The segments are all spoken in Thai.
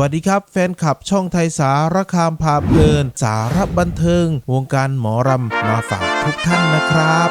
วัสดีครับ แฟนคลับช่องไทยสารคามพาเพลิน สารบันเทิง วงการหมอรำมาฝากทุกท่านนะครับ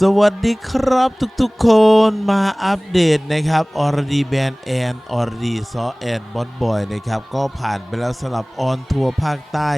สวัสดีครับทุกๆคนมาอัปเดตนะครับออร์ดีแบนแอนออร์ดีซอแอนบอสบอยนะครับ ก็ผ่านไปแล้วสลับออนทัวร์ภาคใต้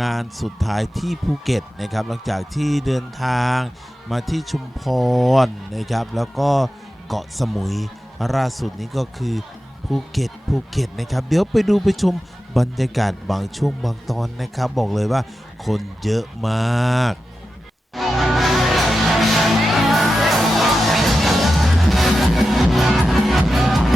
งานสุดท้ายที่ภูเก็ตนะครับ หลังจากที่เดินทางมาที่ชุมพรนะครับ แล้วก็เกาะสมุยล่าสุดนี้ก็คือ ภูเก็ตภูเก็ตนะครับเดี๋ยวไปดูไปชมบรรยากาศบางช่วงบางตอนนะครับ บอกเลยว่าคนเยอะมาก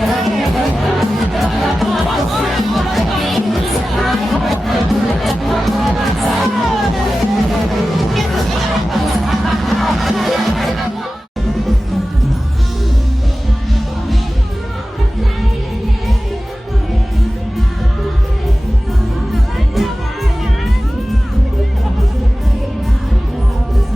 เ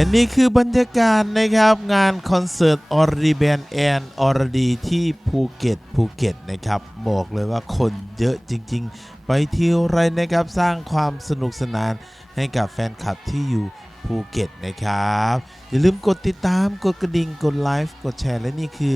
และนี่คือบรรยากาศนะครับงานคอนเสิร์ตออรีแบนแอนออรดีที่ภูเก็ตภูเก็ตนะครับบอกเลยว่าคนเยอะจริง ๆ ไปเที่ยวไรนะครับสร้างความสนุกสนานให้กับแฟนคลับที่อยู่ภูเก็ตนะครับ อย่าลืมกดติดตามกดกระดิ่งกดไลฟ์กดแชร์และนี่คือ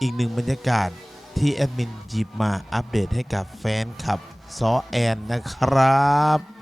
อีกหนึ่งบรรยากาศที่แอดมินหยิบมาอัปเดตให้กับแฟนคลับซอแอนนะครับ